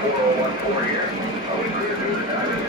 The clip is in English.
4014 here. Are we clear to do the diving?